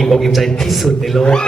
อิ่มอกอิ่มใจที่สุดในโลก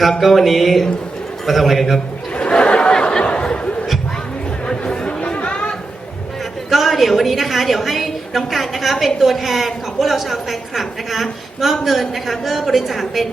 ครับก็วันนี้มาทำอะไรกันครับ ก็เดี๋ยววันนี้นะคะ เดี๋ยวให้น้องกันนะคะ เป็นตัวแทนของพวกเราชาวแฟนคลับนะคะ มอบเงินนะคะเพื่อบริจาคเป็น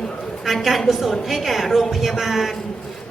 งานการกุศลให้แก่โรงพยาบาล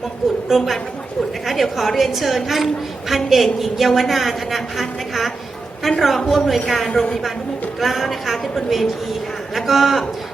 มงกุฎโรงพยาบาลพระมงกุฎนะคะ เดี๋ยวขอเรียนเชิญท่านพันเอกหญิงเยาวนาธนพัฒน์นะคะ ท่านรองผู้อำนวยการโรงพยาบาลพระมงกุฎเกล้านะคะขึ้นบนเวทีค่ะ แล้วก็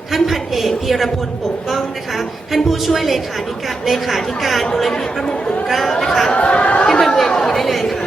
ท่านพันเอกพีรพลปกป้องนะคะ ท่านผู้ช่วยเลขาธิการเลขาธิการมูลนิธิพระมงกุฎเกล้านะคะขึ้นบนเวทีได้เลยค่ะ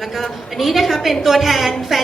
แล้วก็อันนี้นะคะเป็นตัวแทนแฟน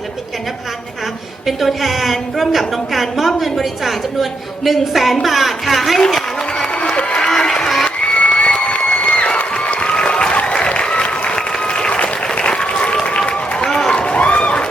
ศิลปินกันนพัฒน์นะคะ เป็นตัวแทนร่วมกับน้องการมอบเงินบริจาคจำนวน 1 0 0 0 0แสนบาทค่ะ ให้แก่โรงพยาบาลพระมงกุฎเกล้านะคะก็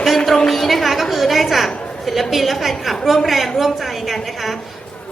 เงินตรงนี้นะคะก็คือได้จากศิลปินและแฟนคลับร่วมแรงร่วมใจกันนะคะ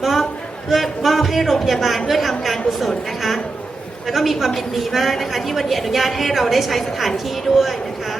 มอบเพื่อมอบให้โรงพยาบาลเพื่อทำการกุศลนะคะ แล้วก็มีความยินดีมากนะคะ ที่วันนี้อนุญาตให้เราได้ใช้สถานที่ด้วยนะคะ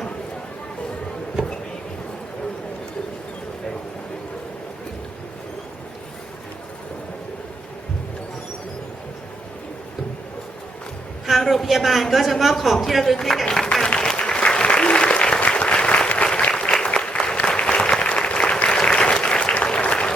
ทางโรงพยาบาลก็จะมอบของที่ระลึกให้กับน้องกันะคะ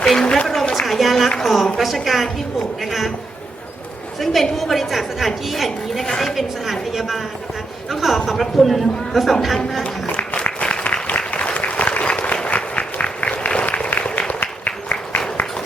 เป็นพระบรมฉายาลักษณ์ของรัชกาลที่ 6 นะคะ ซึ่งเป็นผู้บริจาคสถานที่แห่งนี้นะคะให้เป็นสถานพยาบาลนะคะ ต้องขอขอบพระคุณทั้งสองท่านมากค่ะ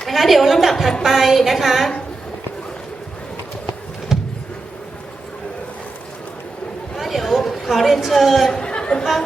นะคะเดี๋ยวลำดับถัดไปนะคะก็เดี๋ยวขอเรียนเชิญคุณพ่อ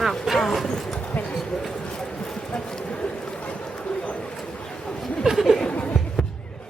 อ้าวอ้าว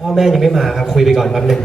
พ่อแม่ยังไม่มาครับ คุยไปก่อนแป๊บนึง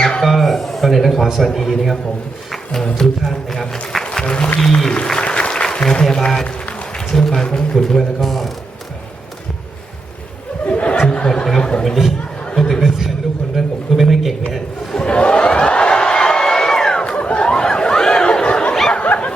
ครับก็ก่อนอื่นต้องขอสวัสดีนะครับผมทุกท่านนะครับทั้งพี่พยาบาลชื่อโรงพยาบาลพระมงกุฎด้วยแล้วก็เอ่อทุกคนนะครับผมวันนี้รวมถึงแฟนๆทุกคนด้วยผมคือไม่ค่อยเก่งนะฮะ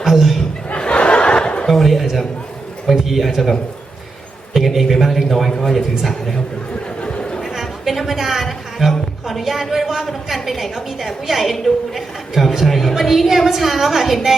อะไร ก็วันนี้อาจจะบาง ทีอาจจะแบบเป็นกันเองไปบ้างเล็กน้อยก็อย่าถือสานะครับผม นะคะเป็นธรรมดานะคะครับ ขออนุญาตด้วยว่าน้องกันไปไหนก็มีแต่ผู้ใหญ่เอ็นดูนะคะครับใช่ครับวันนี้เนี่ยเมื่อเช้าค่ะเห็นใน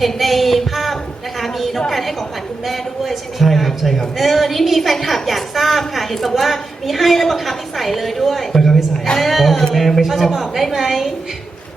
เห็นในภาพนะคะ มีน้องการให้ของขวัญคุณแม่ด้วยใช่ไหมคะใช่ครับใช่ครับเออนี่มีแฟนคลับอยากทราบค่ะ เห็นบอกว่ามีให้แล้วบังคับให้ใส่เลยด้วยมันก็ไม่ใส่เออเพราะว่าคุณแม่ไม่ชเขาอจะบบอกได้ไหม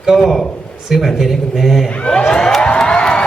ก็ซื้อแหวนเพชรให้คุณแม่ซึ่ง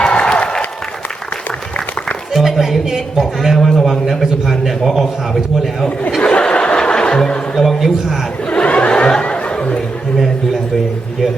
ก็เป็นตแหอวนนเพชรบอกคุณแม่ว่าระวังนะไปสุพรรณเนี่ยเพราะว่าออกข่าวไปทั่วแล้ว ระวังระวังนิ้วขาดก็เลยให้แม่ดูแลตัวเองเยอะ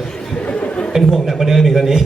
เป็นห่วงหนักกว่าเดิมอีกตอนนี้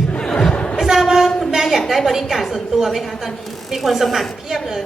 ไม่ทราบว่าคุณแม่อยากได้บริการส่วนตัวไหมคะตอนนี้มีคนสมัครเพียบเลย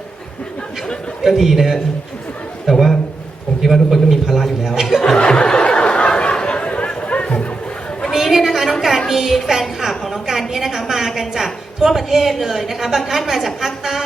ก็ดีนะฮะแต่ว่าผมคิดว่าทุกคนก็มีภาระอยู่แล้วครับวันนี้เนี่ยนะคะน้องการมีแฟนคลับของน้อง การเนี่ยนะคะมากันจากทั่วประเทศเลยนะคะบางท่านมาจากภาคใต้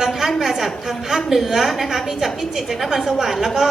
บางท่านมาจากทางภาคเหนือนะคะมีจากพิจิตรจากนครสวรรค์แล้วก็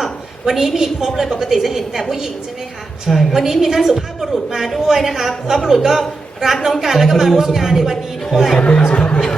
วันนี้มีครบเลยปกติจะเห็นแต่ผู้หญิงใช่ไหมคะใช่ครับ วันนี้มีท่านสุภาพบุรุษมาด้วยนะคะสุภาพบุรุษก็รักน้องการแล้วก็มาร่วมงานในวันนี้ขด้อวยขอมือสุภาพบุรุษ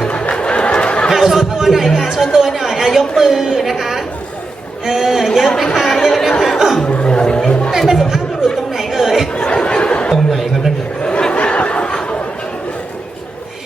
ค่ะโชว์ตัวหน่อยค่ะโชว์ตัวหน่อยอะยกมือนะคะเออเยอะนะคะเยอะนะคะอ๋อ โอ้โห แต่เป็นสุภาพบุรุษตรงไหนเอ่ย ตรงไหนครับนั่นน่ะ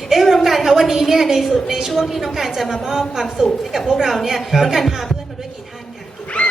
เอ๊ะน้องการคะวันนี้เนี่ยในสุดในช่วงที่น้องการจะมามอบความสุขให้กับพ วกเราเนี่ยน้องการพาเพื่อนมาด้วยกี่ท่านคะกี่คน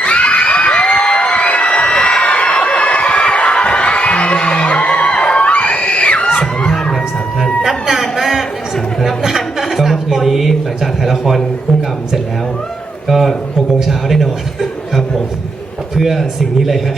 สามท่านครับสามท่านนับนานมากนะคะสามท่านนับนานมากก็สาเมื่มอคคืนน นี้หลังจากถ่ายละครคู่กรรมเสร็จแล้ว ก็หกโมงเช้าได้นอน ครับผม เพื่อสิ่งนี้เลยฮะ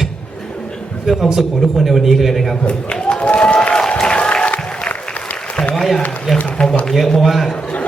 เพื่อความสุขของทุกคนในวันนี้เลยนะครับผม แต่ว่าอย่าอย่าขาดความหวังเยอะเพราะว่า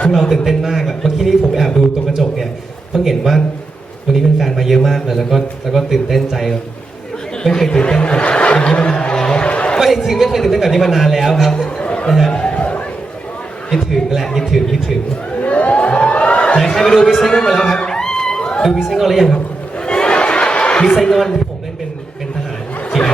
พวกเราตื่นเต้นมากอะเมื่อกี้นี้ผมแอบดูตรงกระจกเนี่ย เพิ่งเห็นว่าวันนี้เป็นแฟนมาเยอะมากเลยแล้วก็แล้วก็ตื่นเต้นใจไม่เคยตื่นเต้นแบบนี้มานานแล้วไม่จริงไม่เคยตื่นเต้นแบบนี้มานานแล้วครับนะฮะคิดถึงแหละคิดถึงคิดถึงไหนใครไปดูมิสไซงอนมาแล้วครับดูมิสไซงอนแล้วยังครับมิสไซงอนที่ผมเล่นเป็นเป็นทหารจีไอ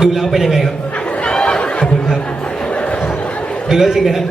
ดูแล้วเป็นยังไงครับขอบคุณครับดูแล้วจริงนะ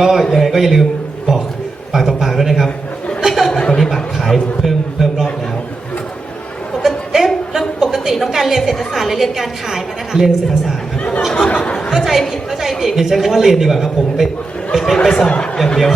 ก็ยังไงก็อย่าลืมบอกปากต่อปากด้วยนะครับ ตอนนี้บัตรขายเพิ่มเพิ่มรอบแล้ว ปกติเอ๊ะแล้วปกติน้องการเรียนเศรษฐศาสตร์หรือเรียนการขายมานะคะเรียนเศรษฐศาสตร์ครับเข้าใจผิดเข้าใจผิดอย่าใช้คำว่าเรียนดีกว่าครับผมไปไปไปไปสอบอย่างเดียว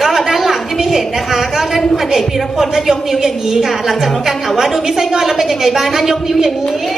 ก็ด้านหลังที่ไม่เห็นนะคะ ก็ท่านพันเอกพีรพลท่านยกนิ้วอย่างนี้ค่ะ หลังจากน้องการถามว่าดูมิสไซงอนแล้วเป็นยังไงบ้างท่านยกนิ้วอย่างนี้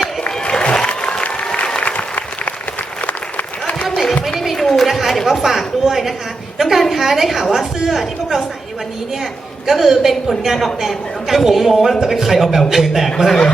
แล้วท่าน ไหนยังไม่ได้ไปดูนะคะ เดี๋ยวก็ฝากด้วยนะคะน้องการคะได้ข่าวว่าเสื้อที่พวกเราใส่ในวันนี้เนี่ยก็คือเป็นผลงานออกแบบของน้องการคือผมมองว่าจะเป็นใครเอาแบบกลวยแตกมากเลย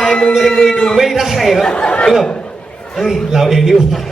ลายมือลายมือดูไม่ได้ครับคือแบบเฮ้ยเราเองนี่หว่า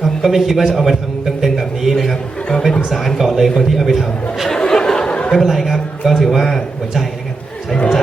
ครับก็ไม่คิดว่าจะเอามาทำเต็มๆแบบนี้นะครับ ก็ไปปรึกษากันก่อนเลยคนที่เอาไปทำไม่เป็นไรครับ ก็ถือว่าหัวใจนะครับ ใช้หัวใจ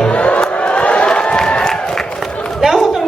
แล้วตรง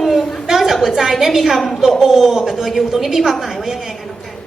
นอกจากหัวใจเนี่ยมีคำตัว O กับตัว U ตรงนี้มีความหมายว่ายังไงคะน้องการ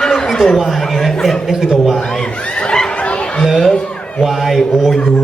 นี่มันคือตัว Y ไงฮะเนี่ยนี่คือตัว Y Love Y O U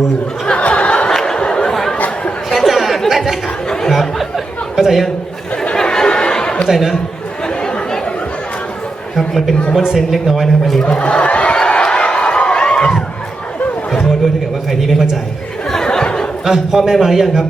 กระจ่างกระจ่างครับเข้าใจยังเข้าใจนะ ครับมันเป็น common sense เล็กน้อยนะครับอันนี้ก็ขอโทษ ด้วยถ้าเกิดว่าใครที่ไม่เข้าใจอะพ่อแม่มาหรือยังครับ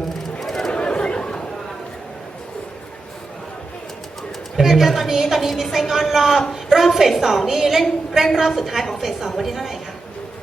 ยังงาไม่นมาตอนนี้ตอนนี้มิสไซงอนรอบรอบเฟสสองนี่เล่นเล่นรอบสุดท้ายของเฟสสองวันที่เท่าไหร่คะ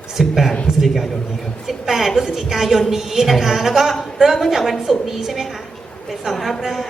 18พฤศจิกายนนี้ครับ 18พฤศจิกายนนี้นะใช่ครัคะ บ แล้วก็เริ่มตั้งแต่วันศุกร์นี้ใช่ไหมคะเฟสสองรอบแรก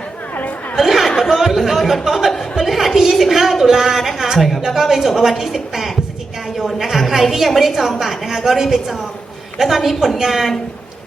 พฤหัสขอโทษขอโทษขอโทษพฤหัสที่ 25 ตุลานะคะ ใช่ครับแล้วก็ไปจบวันที่ 18พฤศจิกายนนะคะใช่ครับใครที่ยังไม่ได้จองบัตรนะคะ ก็รีบไปจอง แล้วตอนนี้ผลงาน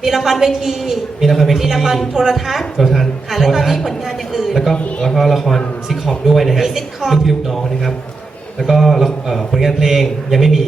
มีละครเวที มีละครเวทีมีละครโทรทัศน์โทรทัศน์ค่ะแล้วตอนนี้โทผรทัศน์ลงานอย่างอื่น แล้วก็แล้วก็ละครซิทคอมด้วยนะฮะมีซิทคอมลูกพี่ลูกน้องนะครับ แล้วก็ละเอ่อผลงานเพลงยังไม่มี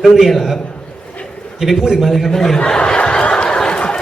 เรื่องเรียนเหรอครับอย่าไปพูดถึงมันเลยครับเรื่องเรียน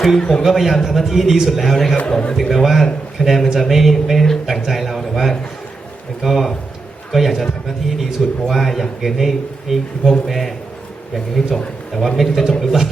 คือผมก็พยายามทำหน้าที่ให้ดีที่สุดแล้วนะครับ ผมถึงแม้ว่าคะแนนมันจะไม่ไม่ต่างใจเราแต่ว่า มันก็ก็อยากจะทำหน้าที่ให้ดีที่สุด เพราะว่าอยากเรียนให้ให้คุณพ่อคุณแม่ อยากเรียนให้จบ แต่ว่าไม่รู้จะจบหรือเปล่า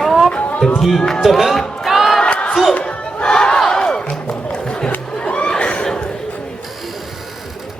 จบเต็มที่จบนะจ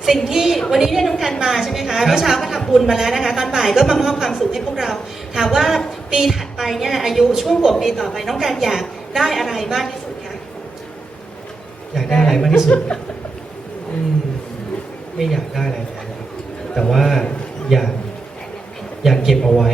สิ่งที่วันนี้ได้น้องกันมาใช่ไหมคะเมื่อเช้าก็ทำบุญมาแล้วนะคะ ตอนบ่ายก็มามอบความสุขให้พวกเรา ถามว่าปีถัดไปเนี่ยอายุช่วงขวบปีต่อไปน้องกันอยากได้อะไรมากที่สุดคะอยากได้อะไรมากที่สุดเนี่ยอืมไม่อยากได้อะไรแล้วครับแต่ว่าอยากอยากเก็บเอาไว้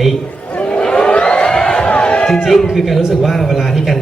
จริงๆ คือการรู้สึกว่าเวลาที่กัน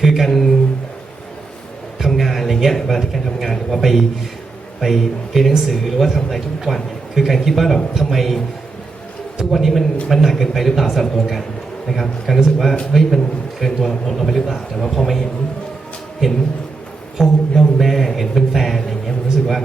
คือการทำงานอะไรเงี้ยเวลาที่การทำงานหรือว่าไป ไปเรียนหนังสือหรือว่าทำอะไรทุกวันเนี่ยคือการคิดว่าแบบทำไมทุกวันนี้มันมันหนักเกินไปหรือเปล่าสำหรับตัวกันนะครับการรู้สึกว่าเฮ้ยมันเกินตัวเราไปหรือเปล่า แต่ว่าพอมาเห็นเห็นพ่อคุณพ่อแม่เห็นเป็นแฟนอะไรเงี้ยมันรู้สึกว่า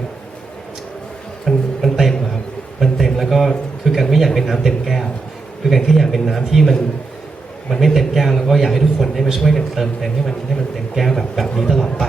มันมันเต็มครับมันเต็มแล้วก็คือการไม่อยากเป็นน้ำเต็มแก้ว คือการแค่อยากเป็นน้ำที่มันมันไม่เต็มแก้วแล้วก็อยากให้ทุกคนได้มาช่วยกันเติมเต็มให้มันให้มันเต็มแก้วแบบแบบนี้ตลอดไป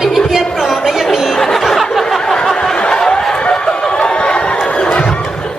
นะคะศิลปินที่เพียบพร้อมและยังมี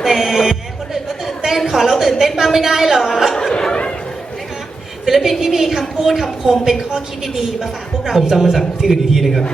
แต่คนอื่นก็ตื่นเต้นขอเราตื่นเต้นบ้างไม่ได้เหรอนะคะศิลปินที่มีคำพูดคำคมเป็นข้อคิดดีๆมาฝากพวกเราผมจำมาจากที่อื่นอีกทีหนึงครับ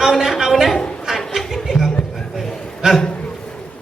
เอานะเอานะผ่านครับผ่านไปอะ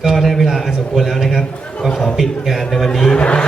ก็ได้เวลาอันสมควรแล้วนะครับ ก็ขอปิดงานในวันนี้นะครับ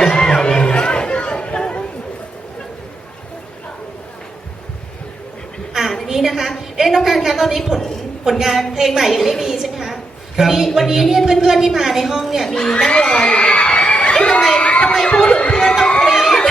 ยังยังยัง อ่าทีนี้นะคะ เอ๊ะน้องการคะ ตอนนี้ผลผลงานเพลงใหม่ยังไม่มีใช่ไหมคะครัวันบ นี้วันนี้เนี่ยเพื่อนๆที่มาในห้องเนี่ยมีนั่งรออยู่เนี่ยเอ๊ะทำไมทำไมพูดถึงเพื่อนต้องกรี๊ด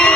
มี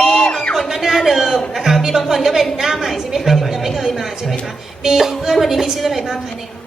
มีบางคนก็หน้าเดิมนะคะมีบางคนก็เป็นหน้าใหม่ใช่ไหมหคะน้าใหม่ยังไม่เคยมาใช่ไหมใช่ครัคะบ มีเพื่อนวันนี้มีชื่ออะไรบ้างคะในห้อง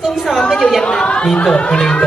ซุ่มซ้อมกันอยู่อย่างนั้นมีกบคนหนึ่งก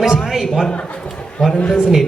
ไม่ใช่บอสบอสนั่นเพื่อนสนิท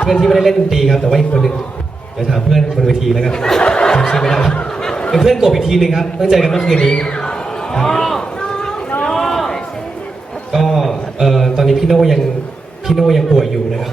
เพื่อนที่ไม่ได้เล่นดนตรีครับ แต่ว่าอีกคนหนึ่งเดี๋ยวถามเพื่อนบนเวทีแล้วกันจำชื่อไม่ได้เป็นเพื่อนกบอีกทีหนึ่งครับเพิ่งเจกันเมื่อคืนนี้ก็เอ่อตอนนี้พี่โน่ยังพี่โน่ยังป่วยอยู่นะครับ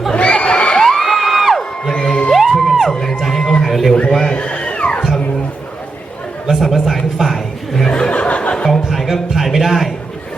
ยังช่วยกันส่งแรงใจให้เขาหายเร็วๆเพราะว่าทำระสานระสายทุกฝ่ายนะครับกองถ่ายก็ถ่ายไม่ได้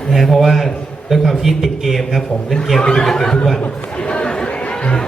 นะเพราะว่า ด้วยความที่ติดเกมครับ ผมเล่นเกมไปดึกๆทุกวันนะฮะ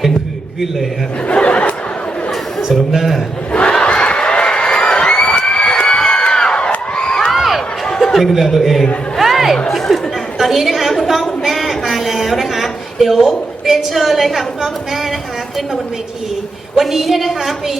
เป็นผื่นขึ้นเลยครับสมน้ำหน้าไม่ดูแลตัวเองอะตอนนี้นะคะคุณพ่อคุณแม่มาแล้วนะคะ เดี๋ยวเรียนเชิญเลยค่ะคุณพ่อคุณแม่นะคะ ขึ้นมาบนเวที วันนี้เนี่ยนะคะมี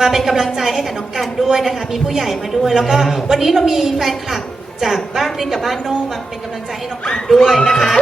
มาเป็นกำลังใจให้กับน้องกันด้วยนะคะ มีผู้ใหญ่มาด้วย แล้วก็แล้ววันนี้เรามีแฟนคลับ จากบ้านรินกับบ้านโน่มาเป็นกำลังใจให้น้องกันด้วยนะคะ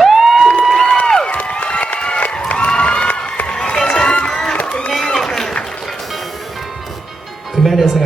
เรียนชิญคุณพ่อคุณแม่เลยค่ะคุณแม่เดินสง่าสง่าๆนะครับคุณแม่คุณแม่พยายามโชว์นิ้วไว้นะคะเพราะว่า